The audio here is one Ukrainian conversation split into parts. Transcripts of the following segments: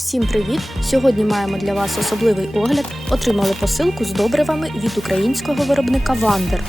Всім привіт! Сьогодні маємо для вас особливий огляд. Отримали посилку з добривами від українського виробника Вандер.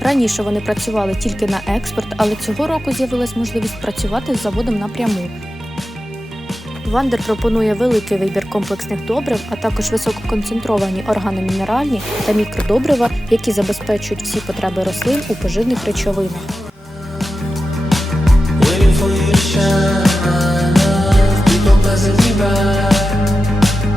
Раніше вони працювали тільки на експорт, але цього року з'явилась можливість працювати з заводом напряму. Вандер пропонує великий вибір комплексних добрив, а також висококонцентровані органомінеральні та мікродобрива, які забезпечують всі потреби рослин у поживних речовинах.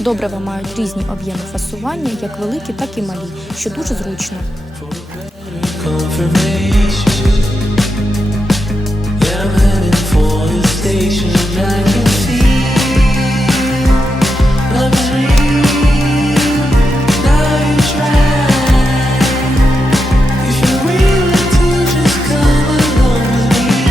Добрива мають різні об'єми фасування, як великі, так і малі, що дуже зручно.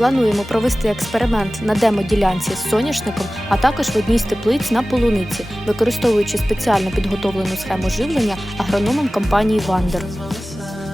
Плануємо провести експеримент на демо-ділянці з соняшником, а також в одній з теплиць на полуниці, використовуючи спеціально підготовлену схему живлення агрономом компанії Вандер.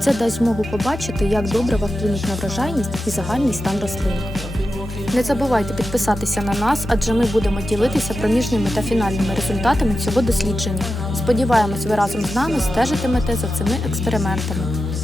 Це дасть змогу побачити, як добрива вплинуть на врожайність і загальний стан рослин. Не забувайте підписатися на нас, адже ми будемо ділитися проміжними та фінальними результатами цього дослідження. Сподіваємось, ви разом з нами стежитимете за цими експериментами.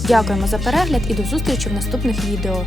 Дякуємо за перегляд і до зустрічі в наступних відео.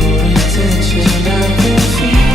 有一天，起来不行。